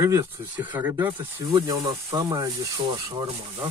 Приветствую всех, ребята. Сегодня у нас самая дешевая шаурма, да?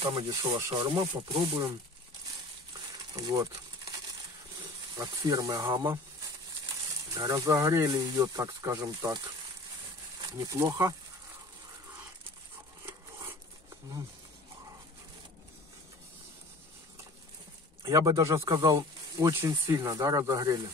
Самая дешевая шаурма. Попробуем. Вот. От фирмы Гамма. Разогрели ее, так скажем так, неплохо. Я бы даже сказал, очень сильно, да, разогрели.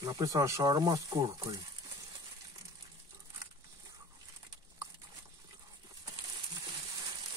Написано шаурма с куркой.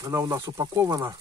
Она у нас упакована.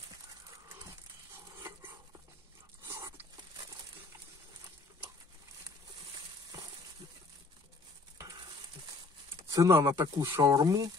Цена на такую шаурму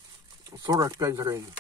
45 гривен.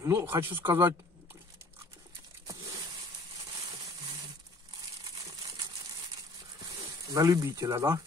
Ну, хочу сказать, на любителя, да?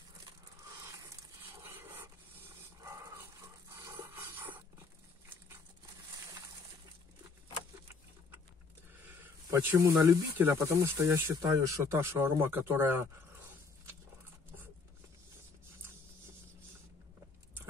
Почему на любителя? Потому что я считаю, что та шаурма, которая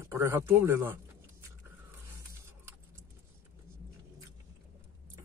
приготовлена,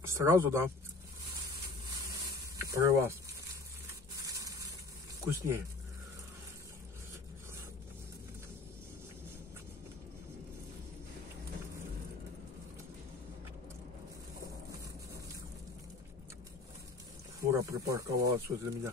сразу, да, при вас вкуснее. Фура припарковалась возле меня.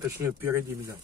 Точнее, впереди меня.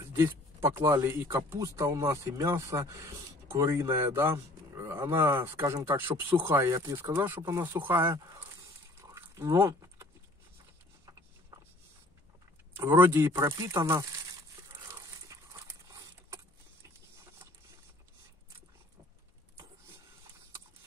Здесь поклали и капуста у нас, и мясо куриное, да. Она, скажем так, чтобы сухая. Я не сказал, чтобы она сухая. Но вроде и пропитана.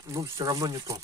Но все равно не то.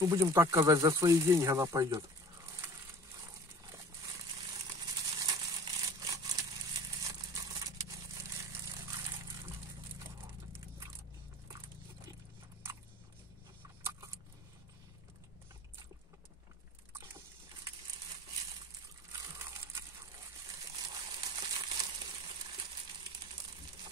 Ну, будем так сказать, за свои деньги она пойдет.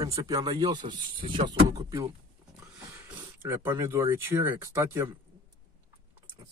Принципе, я наелся. Сейчас уже купил э, помидоры черри. Кстати,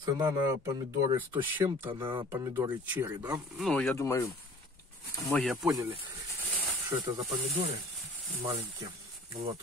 цена на помидоры 100 с чем-то, на помидоры черри, да? Ну, я думаю, многие поняли, что это за помидоры маленькие. Вот.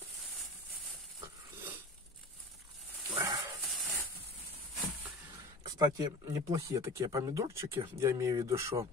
Кстати, неплохие такие помидорчики. Я имею в виду, что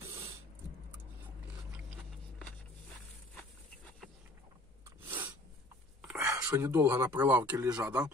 что недолго на прилавке лежат, да?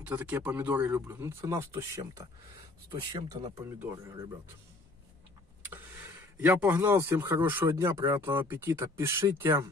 Это такие помидоры люблю. Ну, цена 100 с чем-то. 100 с чем-то на помидоры, ребят. Я погнал. Всем хорошего дня, приятного аппетита. Пишите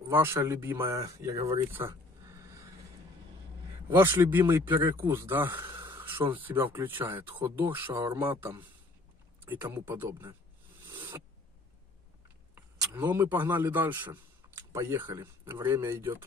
ваша любимая, я говорится, ваш любимый перекус, да, что он в себя включает. Хот-дог, шаурма там и тому подобное. Ну, а мы погнали дальше. Поехали. Время идет.